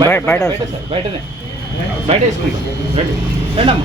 బయ- బయట బయట సార్ బయటనే. బయట. వేసుకుంటాం.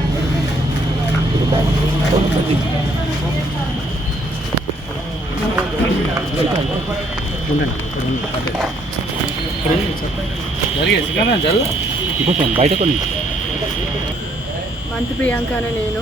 రండి. ప్రియాంక అనే నేను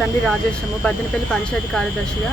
తండ్రి రాజేశము బద్దనపల్లి పంచాయతీ కార్యదర్శిగా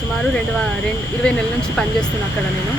సుమారు రెండు రెండు ఇరవై నెలల నుంచి పనిచేస్తున్నా అక్కడ నేను.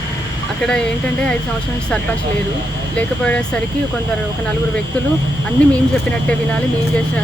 అక్కడ ఏంటంటే ఐదు సంవత్సరాల నుంచి సర్పంచ్ లేరు. లేకపోయేసరికి కొందరు ఒక నలుగురు వ్యక్తులు అన్నీ మేము చెప్పినట్టే వినాలి మేము చేసిన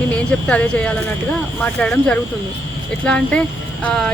మేము ఏం చెప్తే అదే చేయాలన్నట్టుగా మాట్లాడడం జరుగుతుంది. ఎట్లా అంటే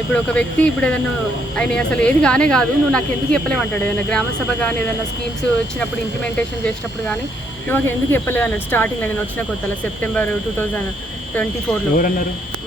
ఇప్పుడు ఒక వ్యక్తి ఇప్పుడు ఏదైనా ఆయన అసలు ఏది కానే కాదు నువ్వు నాకు ఎందుకు చెప్పలేమంటాడు ఏదైనా గ్రామ సభ కానీ ఏదైనా స్కీమ్స్ వచ్చినప్పుడు ఇంప్లిమెంటేషన్ చేసినప్పుడు కానీ నువ్వు నాకు ఎందుకు చెప్పలేదు అన్నాడు స్టార్టింగ్లో నేను వచ్చిన కొత్తలో సెప్టెంబర్ టూ థౌజండ్ ట్వంటీ ఫోర్లో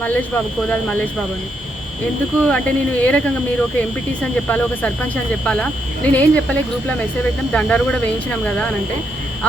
మల్లేష్ బాబు కోదాది మల్లేష్ బాబు అని. ఎందుకు అంటే నేను ఏ రకంగా మీరు ఒక ఎంపీటీస్ అని చెప్పాలా ఒక సర్పంచ్ అని చెప్పాలా? నేను ఏం చెప్పలే గ్రూప్లో మెసేజ్ పెట్టినాం దండారు కూడా వేయించినాం కదా అని అంటే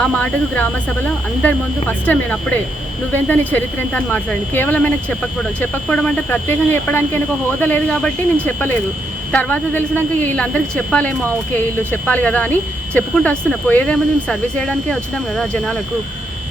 ఆ మాటకు గ్రామ సభలో అందరి ముందు ఫస్ట్ టైం నేను అప్పుడే నువ్వెంత నీ చరిత్ర ఎంత అని మాట్లాడింది. కేవలం ఆయనకు చెప్పకపోవడం. చెప్పకపోవడం అంటే ప్రత్యేకంగా చెప్పడానికి ఆయనకు ఒక హోదా లేదు కాబట్టి నేను చెప్పలేదు. తర్వాత తెలిసినాక వీళ్ళందరికీ చెప్పాలేమో ఓకే వీళ్ళు చెప్పాలి కదా అని చెప్పుకుంటూ వస్తున్నా. పోయేదేమో మేము సర్వీస్ చేయడానికే వచ్చినాం కదా జనాలకు.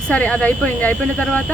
సరే అది అయిపోయింది. అయిపోయిన తర్వాత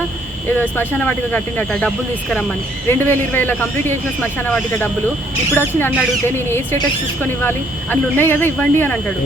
ఏదో శ్మశాన వాటిక కట్టిండట డబ్బులు తీసుకురమ్మని. రెండు వేల ఇరవైలో కంప్లీట్ చేసిన శ్మశాన వాటిక డబ్బులు ఇప్పుడు వచ్చి నన్ను అడిగితే నేను ఏ స్టేటస్ చూసుకొని ఇవ్వాలి? అందులో ఉన్నాయి కదా ఇవ్వండి అని అంటాడు.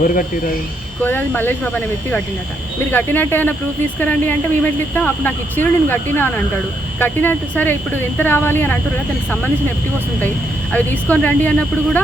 గోదావరి మల్లేష్ బాబు అనే వ్యక్తి కట్టినట మీరు కట్టినట్టు ఏమైనా ప్రూఫ్ తీసుకురండి అంటే మేము ఎట్లా ఇస్తాం? అప్పుడు నాకు ఇచ్చిరు నేను కట్టినా అని అంటాడు. కట్టినట్టు సరే ఇప్పుడు ఎంత రావాలి? అని అంటారు కదా దానికి సంబంధించిన ఎఫ్టీఓస్ ఉంటాయి. అవి తీసుకొని రండి అన్నప్పుడు కూడా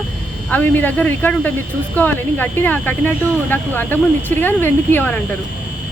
అవి మీ దగ్గర రికార్డు ఉంటుంది మీరు చూసుకోవాలి. నేను కట్టిన కట్టినట్టు నాకు అంతకుముందు ఇచ్చిరుగా నువ్వు ఎందుకు ఇవ్వని అంటారు.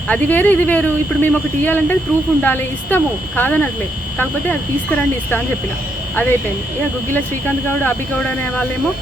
అది వేరు ఇది వేరు. ఇప్పుడు మేము ఒకటి ఇవ్వాలంటే ప్రూఫ్ ఉండాలి. ఇస్తాము. కాదనట్లే. కాకపోతే అది తీసుకురండి ఇస్తా అని చెప్పిన. అదైపోయింది. ఇక గుగ్గిల శ్రీకాంత్ గౌడ్ అభి గౌడ్ అనే వాళ్ళేమో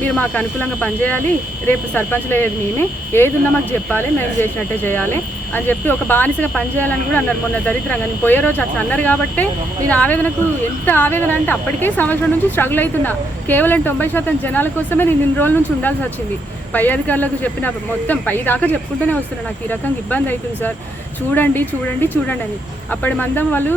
మీరు మాకు అనుకూలంగా పనిచేయాలి రేపు సర్పంచ్లు అయ్యేది మేమే. ఏది ఉన్నా మాకు చెప్పాలి. మేము చేసినట్టే చేయాలి అని చెప్పి ఒక బానిసగా పనిచేయాలని కూడా అన్నారు మొన్న దరిద్రంగా. నేను పోయే రోజు అట్లా అన్నారు కాబట్టి నేను ఆవేదనకు ఎంత ఆవేదన అంటే అప్పటికే సంవత్సరం నుంచి స్ట్రగుల్ అవుతున్నా. కేవలం తొంభై శాతం జనాల కోసమే నేను ఇన్ని రోజుల నుంచి ఉండాల్సి వచ్చింది. పై అధికారులకు చెప్పిన మొత్తం పై దాకా చెప్పుకుంటూనే వస్తున్నారు. నాకు ఈ రకంగా ఇబ్బంది అవుతుంది సార్. చూడండి చూడండి చూడండి అని. అప్పటి మందం వాళ్ళు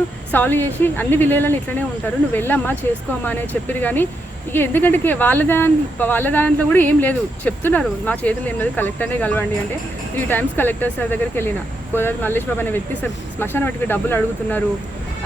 సాల్వ్ చేసి అన్ని విలేజ్లను ఇట్లనే ఉంటారు. నువ్వు వెళ్ళమ్మా చేసుకోమ్మా అని చెప్పారు కానీ ఇక ఎందుకంటే వాళ్ళ దాని వాళ్ళ దాంట్లో కూడా ఏం లేదు. చెప్తున్నారు. మా చేతులు ఏం లేదు. కలెక్టర్నే కలవండి అంటే త్రీ టైమ్స్ కలెక్టర్ సార్ దగ్గరికి వెళ్ళిన. గోదావరి మల్లేష్ బాబు అనే వ్యక్తి సార్ శ్మశాన వాటికి డబ్బులు అడుగుతున్నారు.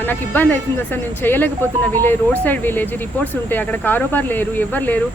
నాకు ఇబ్బంది అవుతుంది సార్. నేను చేయలేకపోతున్నా village road side village reports ఉంటాయి. అక్కడ కారోబార్ లేరు ఎవరు లేరు.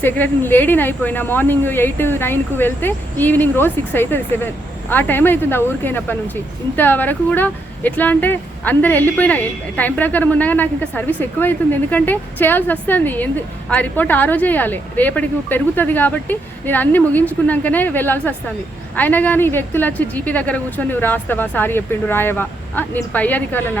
సెక్రటరీ లేడీని అయిపోయినా మార్నింగ్ ఎయిట్ నైన్కు వెళ్తే ఈవినింగ్ రోజు సిక్స్ అవుతుంది సెవెన్ ఆ టైం అవుతుంది ఆ ఊరికైనప్పటి నుంచి. ఇంతవరకు కూడా ఎట్లా అంటే అందరు వెళ్ళిపోయినా టైం ప్రకారం ఉన్నాగా నాకు ఇంకా సర్వీస్ ఎక్కువ అవుతుంది ఎందుకంటే చేయాల్సి వస్తుంది. ఎందు ఆ రిపోర్ట్ ఆ రోజే వేయాలి రేపటికి పెరుగుతుంది కాబట్టి నేను అన్ని ముగించుకున్నాకనే వెళ్ళాల్సి వస్తుంది. అయినా కానీ ఈ వ్యక్తులు వచ్చి జీపీ దగ్గర కూర్చొని నువ్వు రాస్తావా? సారీ చెప్పిండు రాయవా? నేను పై అధికారులను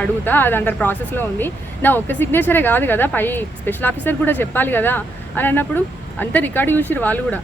అడుగుతా. అది అండర్ ప్రాసెస్లో ఉంది. నా ఒక్క సిగ్నేచరే కాదు కదా. పై స్పెషల్ ఆఫీసర్ కూడా చెప్పాలి కదా. అని అన్నప్పుడు అంత రికార్డు చూసిరు వాళ్ళు కూడా.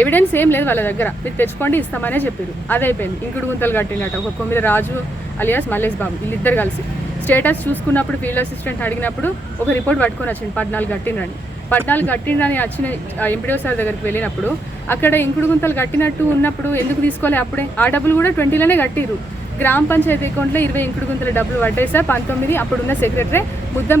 ఎవిడెన్స్ ఏం లేదు వాళ్ళ దగ్గర. మీరు తెచ్చుకోండి ఇస్తామనే చెప్పారు అదైపోయింది ఇంకుడు గుంతలు కట్టినట్టు ఒక కొమ్మిది రాజు అలియాస్ మల్లేష్ బాబు వీళ్ళిద్దరు కలిసి. స్టేటస్ చూసుకున్నప్పుడు ఫీల్డ్ అసిస్టెంట్ అడిగినప్పుడు ఒక రిపోర్ట్ పట్టుకొని వచ్చింది పద్నాలుగు కట్టిండ్రని. పద్నాలుగు కట్టిండ్రని వచ్చిన ఎంపీడీఓ సార్ దగ్గరికి వెళ్ళినప్పుడు అక్కడ ఇంకుడు గుంతలు కట్టినట్టు ఉన్నప్పుడు ఎందుకు తీసుకోలే అప్పుడే? ఆ డబ్బులు కూడా ట్వంటీలోనే కట్టిరు గ్రామ పంచాయతీ అకౌంట్లో ఇరవై ఇంకుడు గుంతల డబ్బులు పడ్డాయి సార్. పంతొమ్మిది అప్పుడున్న సెక్రటరీ ముద్దం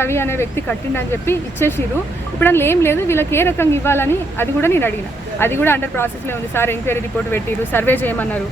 రవి అనే వ్యక్తి కట్టిండని చెప్పి ఇచ్చేసిరు ఇప్పుడు అందులో ఏం లేదు వీళ్ళకి ఏ రకంగా ఇవ్వాలని అది కూడా నేను అడిగిన. అది కూడా అండర్ ప్రాసెస్లో ఉంది సార్ ఎంక్వైరీ రిపోర్ట్ పెట్టిరు సర్వే చేయమన్నారు.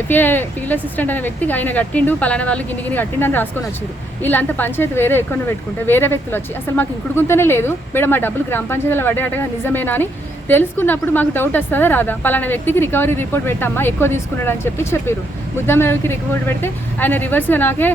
ఎఫ్ఏ ఫీల్డ్ అసిస్టెంట్ అనే వ్యక్తి ఆయన కట్టిండు పలానా వాళ్ళు గిన్ని గిన్ని కట్టిండు అని రాసుకొని వచ్చారు వీళ్ళంతా పంచాయతీ వేరే ఎక్కువ పెట్టుకుంటే వేరే వ్యక్తులు వచ్చి అసలు మాకు ఇంకుడు గుంతనే లేదు. మేడం మా డబ్బులు గ్రామ పంచాయతీలో పడేటగా నిజమేనా అని తెలుసుకున్నప్పుడు మాకు డౌట్ వస్తుందా? రాదా. పలానా వ్యక్తికి రికవరీ రిపోర్ట్ పెట్టమ్మా ఎక్కువ తీసుకున్నాడు అని చెప్పి చెప్పారు ముద్దమ్మకి రిపోర్ట్ పెడితే ఆయన రివర్స్గా నాకే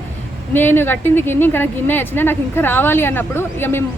నేను కట్టింది గిన్నె ఇంకా నాకు గిన్నె వచ్చినా నాకు ఇంకా రావాలి అన్నప్పుడు ఇక మేము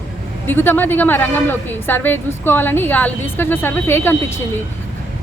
దిగుతామా దిగమా రంగంలోకి? సర్వే చూసుకోవాలని ఇక వాళ్ళు తీసుకొచ్చిన సర్వే ఫేక్ అనిపించింది.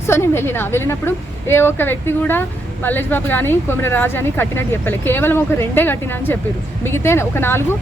సో నేను వెళ్ళిన. వెళ్ళినప్పుడు ఏ ఒక్క వ్యక్తి కూడా మల్లేష్ బాబు కానీ కొమిర రాజు అని కట్టినట్టు చెప్పలే. కేవలం ఒక రెండే కట్టినా అని చెప్పారు మిగితే ఒక నాలుగు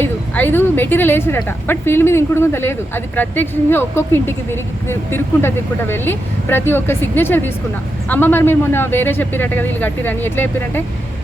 ఐదు ఐదు మెటీరియల్ వేసాడట. బట్ ఫీల్డ్ మీద ఇంకుడుకుంత లేదు. అది ప్రత్యక్షంగా ఒక్కొక్క ఇంటికి తిరిగి తిరుక్కుంటా తిరుక్కుంటా వెళ్ళి ప్రతి ఒక్క సిగ్నేచర్ తీసుకున్నా. అమ్మ మరి మీరు మొన్న వేరే చెప్పిరట కదా వీళ్ళు కట్టిరని ఎట్లా చెప్పారంటే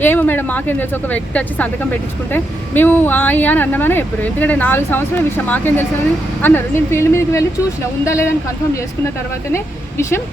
ఏమో మేడం మాకేం తెలుసు ఒక వ్యక్తి వచ్చి సంతకం పెట్టించుకుంటే మేము అయ్యా అని అన్నామని చెప్పారు ఎందుకంటే నాలుగు సంవత్సరాల విషయం మాకేం తెలుసు అని అన్నారు. నేను ఫీల్డ్ మీదకి వెళ్ళి చూసిన ఉందా లేదని కన్ఫర్మ్ చేసుకున్న తర్వాతనే విషయం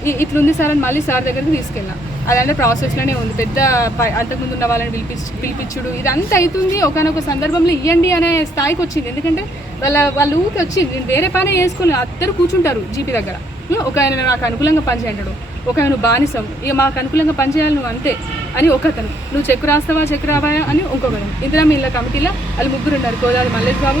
ఇట్లుంది సార్ అని మళ్ళీ సార్ దగ్గరికి తీసుకెళ్ళినా అదంటే ప్రాసెస్లోనే ఉంది. పెద్ద పై- అంతకుముందు ఉన్న వాళ్ళని పిలిపించి పిలిపించుడు. ఇదంతా అవుతుంది ఒకనొక సందర్భంలో ఇవ్వండి అనే స్థాయికి వచ్చింది. ఎందుకంటే వాళ్ళ వాళ్ళ ఊరికి వచ్చింది. నేను వేరే పని వేసుకుని అందరూ కూర్చుంటారు జీపీ దగ్గర. ఒక ఆయన నాకు అనుకూలంగా పనిచేయంటాడు ఒక ఆయన బానిసం ఇక మాకు అనుకూలంగా పనిచేయాలి నువ్వు అంతే అని ఒకతను. నువ్వు చెక్కు రాస్తావా చెక్కు రావా అని ఇంకొకరు ఇందిరా మీ ఇళ్ళ కమిటీలో వాళ్ళు ముగ్గురు ఉన్నారు. గోదావరి మల్లేష్ బాబు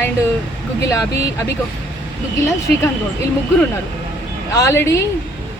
అండ్ గుగ్గిల అభి అభి గుగ్గిల శ్రీకాంత్ గౌడ్. వీళ్ళు ముగ్గురు ఉన్నారు. ఆల్రెడీ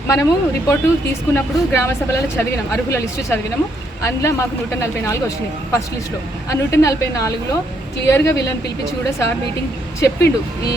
మనము రిపోర్టు తీసుకున్నప్పుడు గ్రామ సభలలో చదివినాం అర్హుల లిస్టు చదివినాము. అందులో మాకు నూట నలభై నాలుగు వచ్చినాయి ఫస్ట్ లిస్ట్లో. ఆ నూట నలభై నాలుగులో క్లియర్గా వీళ్ళని పిలిపించి కూడా సార్ మీటింగ్ చెప్పిండు. ఈ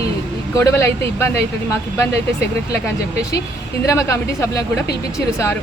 గొడవలు అయితే ఇబ్బంది అవుతుంది మాకు ఇబ్బంది అయితే సెక్రటరీలకు అని చెప్పేసి ఇందిరామ కమిటీ సభలకు కూడా పిలిపించారు సారు.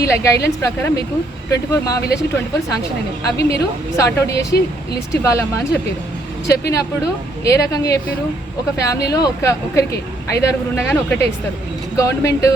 ఈ గైడ్లైన్స్ ప్రకారం మీకు ట్వంటీ ఫోర్ మా విలేజ్కి ట్వంటీ ఫోర్ శాంక్షన్ అయినాయి. అవి మీరు సార్ట్అవుట్ చేసి లిస్ట్ ఇవ్వాలమ్మా అని చెప్పారు చెప్పినప్పుడు ఏ రకంగా చెప్పారు ఒక ఫ్యామిలీలో ఒక ఒకరికి ఐదారుగురు ఉన్నా కానీ ఒకటే ఇస్తారు. గవర్నమెంట్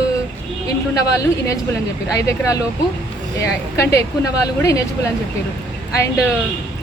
ఇంట్లో ఉన్న వాళ్ళు ఇనేజిబుల్ అని చెప్పారు. ఐదు ఎకరాల లోపు కంటే ఎక్కువ ఉన్న వాళ్ళు కూడా ఇనేజిబుల్ అని చెప్పారు. అండ్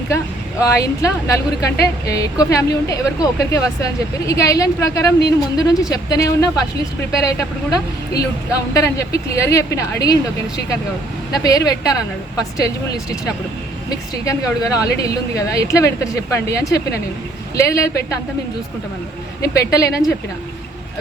ఇంకా ఆ ఇంట్లో నలుగురి కంటే ఎక్కువ ఫ్యామిలీ ఉంటే ఎవరికో ఒకరికే వస్తుందని చెప్పారు. ఈ గైడ్లైన్స్ ప్రకారం నేను ముందు నుంచి చెప్తూనే ఉన్నా ఫస్ట్ లిస్ట్ ప్రిపేర్ అయ్యేటప్పుడు కూడా వీళ్ళు ఉంటారని చెప్పి క్లియర్గా చెప్పిన అడిగిండు ఒక శ్రీకాంత్ గౌడ్. నా పేరు పెట్టాను అన్నాడు ఫస్ట్ ఎలిజిబుల్ లిస్ట్ ఇచ్చినప్పుడు. మీకు శ్రీకాంత్ గౌడ్ గారు ఆల్రెడీ ఇల్లు ఉంది కదా ఎట్లా పెడతారు చెప్పండి అని చెప్పిన నేను. లేదు లేదు పెట్ట అంతా మేము చూసుకుంటామని నేను పెట్టలేనని చెప్పిన.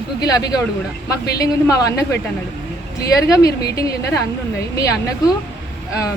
గుగ్గిల్ అభిగౌడ్ కూడా. మాకు బిల్డింగ్ ఉంది మా అన్నకు పెట్టన్నాడు. క్లియర్గా మీరు మీటింగ్లు విన్నారు అన్నీ ఉన్నాయి. మీ అన్నకు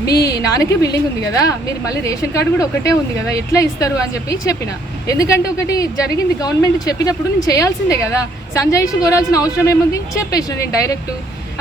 మీ నాన్నకి బిల్డింగ్ ఉంది కదా మీరు మళ్ళీ రేషన్ కార్డు కూడా ఒకటే ఉంది కదా ఎట్లా ఇస్తారు అని చెప్పి చెప్పిన. ఎందుకంటే ఒకటి జరిగింది గవర్నమెంట్ చెప్పినప్పుడు నేను చేయాల్సిందే కదా. సంజాయిషి కోరాల్సిన అవసరం ఏముంది? చెప్పేసిన నేను డైరెక్ట్.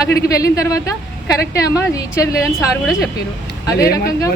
అక్కడికి వెళ్ళిన తర్వాత కరెక్టే అమ్మా అది ఇచ్చేది లేదని సార్ కూడా చెప్పారు అదే రకంగా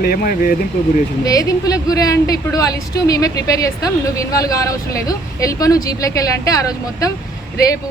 వేధింపులకు గురే అంటే ఇప్పుడు ఆ లిస్టు మేమే ప్రిపేర్ చేస్తాం. నువ్వు ఇన్వాల్వ్ కానవసరం లేదు. వెళ్ళిపో నువ్వు జీప్లోకి వెళ్ళంటే ఆ రోజు మొత్తం రేపు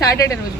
సాటర్డే రోజు.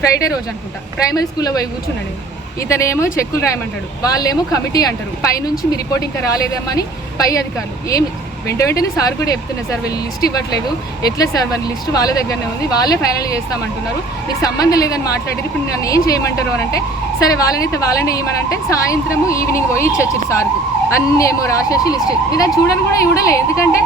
ఫ్రైడే రోజు అనుకుంటా. ప్రైమరీ స్కూల్లో పోయి కూర్చున్నాను నేను ఇతనేమో చెక్కులు రాయమంటాడు. వాళ్ళేమో కమిటీ అంటారు. పైనుంచి మీ రిపోర్ట్ ఇంకా రాలేదేమని పై అధికారులు. ఏమి? వెంట వెంటనే సార్ కూడా చెప్తున్నారు. సార్ వీళ్ళు లిస్ట్ ఇవ్వట్లేదు. ఎట్లా సార్? వాళ్ళ లిస్ట్ వాళ్ళ దగ్గరనే ఉంది. వాళ్ళే ఫైనల్ చేస్తామంటున్నారు. మీకు సంబంధం లేదని మాట్లాడేది ఇప్పుడు నన్ను ఏం చేయమంటారు? అని అంటే సరే వాళ్ళనైతే వాళ్ళనే ఇవ్వమనంటే సాయంత్రము ఈవినింగ్ పోయి ఇచ్చొచ్చారు సార్కు. అన్నీ ఏమో రాసేసి లిస్ట్ ఇది చూడని కూడా ఇవ్వడలే ఎందుకంటే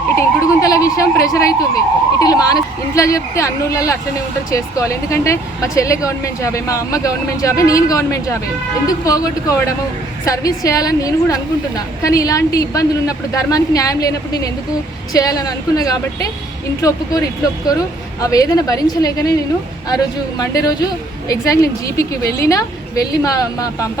ఇటు ఇంకుడు గుంతల విషయం ప్రెషర్ అవుతుంది. ఇటు మాన ఇంట్లో చెప్తే అన్నూళ్ళల్లో అట్లనే ఉంటారు చేసుకోవాలి. ఎందుకంటే మా చెల్లె గవర్నమెంట్ జాబే మా అమ్మ గవర్నమెంట్ జాబే నేను గవర్నమెంట్ జాబే. ఎందుకు పోగొట్టుకోవడము? సర్వీస్ చేయాలని నేను కూడా అనుకుంటున్నా. కానీ ఇలాంటి ఇబ్బందులు ఉన్నప్పుడు ధర్మానికి న్యాయం లేనప్పుడు నేను ఎందుకు చేయాలని అనుకున్నా కాబట్టి ఇంట్లో ఒప్పుకోరు ఇంట్లో ఒప్పుకోరు. ఆ వేదన భరించలేకనే నేను ఆ రోజు మండే రోజు ఎగ్జాక్ట్ నేను జీపీకి వెళ్ళినా వెళ్ళి మా మా పంప్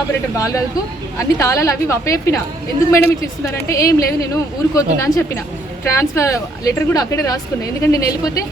ఆపరేటర్ బాలరాజుకు అన్ని తాళాలు అవి వపేపిన ఎందుకు మేడం ఇట్లా ఇస్తున్నారంటే ఏం లేదు నేను ఊరుకోతున్నా అని చెప్పిన. ట్రాన్స్ఫర్ లెటర్ కూడా అక్కడే రాసుకున్నా. ఎందుకంటే నేను వెళ్ళిపోతే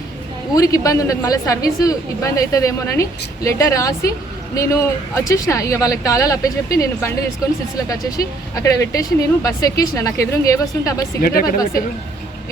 ఊరికి ఇబ్బంది ఉండదు. మళ్ళీ సర్వీసు ఇబ్బంది అవుతుందేమోనని లెటర్ రాసి నేను వచ్చేసిన. ఇక వాళ్ళకి తాళాలు అప్పే చెప్పి నేను బండి తీసుకొని సిరిసిలకు వచ్చేసి అక్కడ పెట్టేసి నేను బస్సు ఎక్కేసిన. నాకు ఎదురుగా ఏ బస్సు ఉంటే ఆ బస్సు సికింద్రాబాద్ బస్సు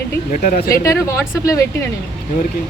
ఏంటి? లెటర్ వాట్సాప్లో పెట్టిన నేను. ఎవరికి?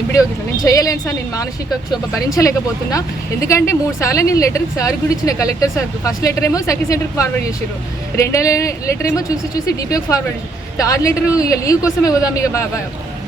ఎంబీడీ ఇట్లా. నేను చేయలేను సార్. నేను మానసిక క్షోభ భరించలేకపోతున్నా. ఎందుకంటే మూడు సార్లు నేను లెటర్ సార్ కూడా ఇచ్చిన కలెక్టర్ సార్ ఫస్ట్ లెటర్ ఏమో సఖీ సెంటర్కి ఫార్వర్డ్ చేసారు రెండో లెటర్ ఏమో చూసి చూసి డిపిఓకి ఫార్వర్డ్ చేసారు థర్డ్ లెటర్ ఇక లీవ్ కోసమే పోదాం ఇక బ-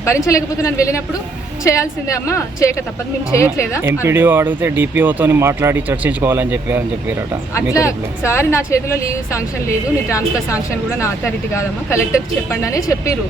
భరించలేకపోతున్నాను వెళ్ళినప్పుడు చేయాల్సిందే అమ్మా చేయక తప్పదు మేము చేయట్లేదా? ఎంపీడీఓ అడిగితే డిపిఓతో మాట్లాడి చర్చించుకోవాలని చెప్పారని చెప్పారట. అట్లా సార్ నా చేతిలో లీవ్ శాంక్షన్ లేదు నీ ట్రాన్స్ఫర్ శాంక్షన్ కూడా నా అథారిటీ కాదమ్మా. కలెక్టర్కి చెప్పండి అనే చెప్పారు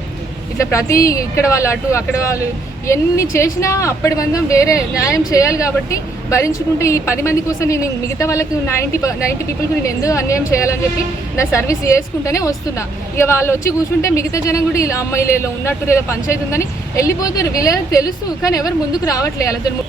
ఇట్లా ప్రతి ఇక్కడ వాళ్ళు అటు అక్కడ వాళ్ళు ఎన్ని చేసినా అప్పటి మందం వేరే న్యాయం చేయాలి కాబట్టి భరించుకుంటే ఈ పది మంది కోసం నేను మిగతా వాళ్ళకి నైంటీ నైంటీ పీపుల్కి నేను ఎందుకు అన్యాయం చేయాలని చెప్పి నా సర్వీస్ చేసుకుంటూనే వస్తున్నా. ఇక వాళ్ళు వచ్చి కూర్చుంటే మిగతా జనం కూడా ఇలా అమ్మాయిలేలో ఉన్నట్టు ఏదో పంచాయతీ ఉందని వెళ్ళిపోతారు. వీళ్ళకి తెలుసు కానీ ఎవరు ముందుకు రావట్లేదు. అలా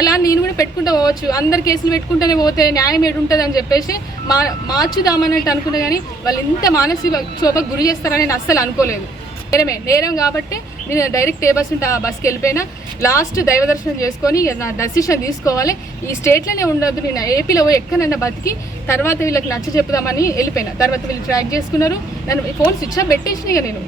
అలా నేను కూడా పెట్టుకుంటూ పోవచ్చు. అందరు కేసులు పెట్టుకుంటూనే పోతే న్యాయం ఏడుంటుంది అని చెప్పేసి మా మార్చుదామన్నట్టు అనుకున్నా కానీ వాళ్ళు ఇంత మానసిక క్షోభకు గురి చేస్తారని నేను అస్సలు అనుకోలేదు. నేరమే. నేరం కాబట్టి నేను డైరెక్ట్ ఏ బస్ ఉంటే ఆ బస్కి వెళ్ళిపోయినా లాస్ట్ దైవ దర్శనం చేసుకొని నా డెసిషన్ తీసుకోవాలి. ఈ స్టేట్లోనే ఉండదు నేను ఏపీలో ఎక్కడన్నా బతికి తర్వాత వీళ్ళకి నచ్చ చెప్పుదామని వెళ్ళిపోయినా. తర్వాత వీళ్ళు ట్రాక్ చేసుకున్నారు. నన్ను ఫోన్ స్విచ్ ఆఫ్ పెట్టేసిన నేను.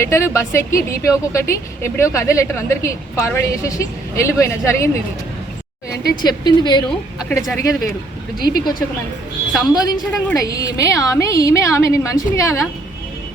లెటర్ బస్ ఎక్కి డిపిఓకి ఒకటి ఎంపీడీఓకి అదే లెటర్ అందరికీ ఫార్వర్డ్ చేసేసి వెళ్ళిపోయినా. జరిగింది ఇది. అంటే చెప్పింది వేరు అక్కడ జరిగేది వేరు. ఇప్పుడు జీపీకి వచ్చాక మనం సంబోధించడం కూడా ఈమె ఆమె ఈమె ఆమె. నేను మనిషిని కాదా?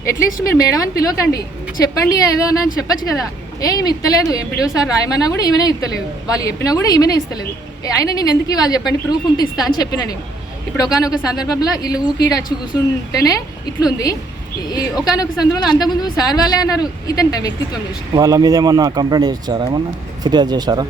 అట్లీస్ట్ మీరు మేడం అని పిలవకండి. చెప్పండి ఏదో అని చెప్పొచ్చు కదా. ఏ ఈమె ఇస్తలేదు. ఎంపీడీఓ సార్ రాయమన్నా కూడా ఈమెనే ఇస్తలేదు. వాళ్ళు చెప్పినా కూడా ఈమెనే ఇస్తలేదు. అయినా నేను ఎందుకు ఇవ్వాలి చెప్పండి? ప్రూఫ్ ఉంటే ఇస్తా అని చెప్పిన నేను. ఇప్పుడు ఒకనొక సందర్భంలో వీళ్ళు ఊకీడ వచ్చి కూర్చుంటేనే ఇట్లుంది ఒకనొక సందర్భంలో అంతకుముందు సార్ వాళ్ళే అన్నారు ఇతంట వ్యక్తిత్వం చేసి వాళ్ళ మీద ఏమన్నా కంప్లైంట్ చేశారా? ఏమన్నా ఫిర్యాదు చేశారా?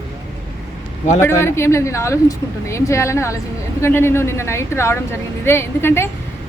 ఇప్పటి వరకు ఏం లేదు నేను ఆలోచించుకుంటున్నాను ఏం చేయాలని ఆలోచించు ఎందుకంటే నేను నిన్న నైట్ రావడం జరిగింది. ఇదే ఎందుకంటే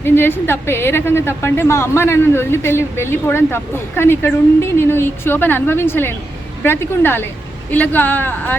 నేను చేసిన తప్పే. ఏ రకంగా తప్పు అంటే మా అమ్మ నన్ను వదిలి పెళ్ళి వెళ్ళిపోవడం తప్పు. కానీ ఇక్కడ ఉండి నేను ఈ క్షోభను అనుభవించలేను. బ్రతికుండాలి. ఇలా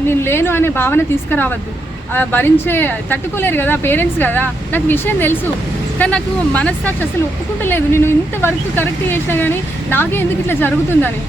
నేను లేను అనే భావన తీసుకురావద్దు. భరించే తట్టుకోలేరు కదా పేరెంట్స్ కదా. నాకు విషయం తెలుసు. కానీ నాకు మనస్సాక్షి అసలు ఒప్పుకుంటలేదు. నేను ఇంతవరకు కరెక్ట్ చేసినా కానీ నాకే ఎందుకు ఇట్లా జరుగుతుందని.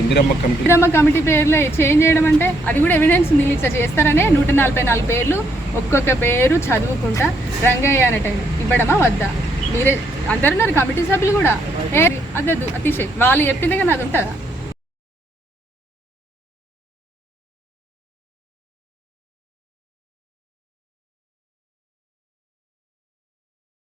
ఇందిరమ్మ కమిటీ? ఇందిరమ్మ కమిటీ పేర్లు చేంజ్ చేయడం అంటే అది కూడా ఎవిడెన్స్ ఉంది ఇట్లా చేస్తారనే నూట నలభై నాలుగు పేర్లు ఒక్కొక్క పేరు చదువుకుంటా రంగయ్య అనే టైం ఇవ్వడమా వద్దా? మీరే అందరున్నారు కమిటీ సభ్యులు కూడా. ఏ అద్దద్దు అతిశయ్ వాళ్ళు చెప్పింది కానీ అది ఉంటుందా?